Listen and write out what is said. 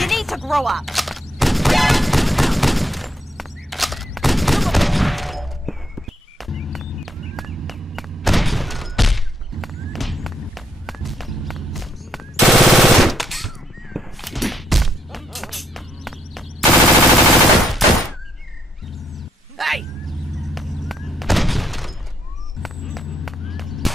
You need to grow up.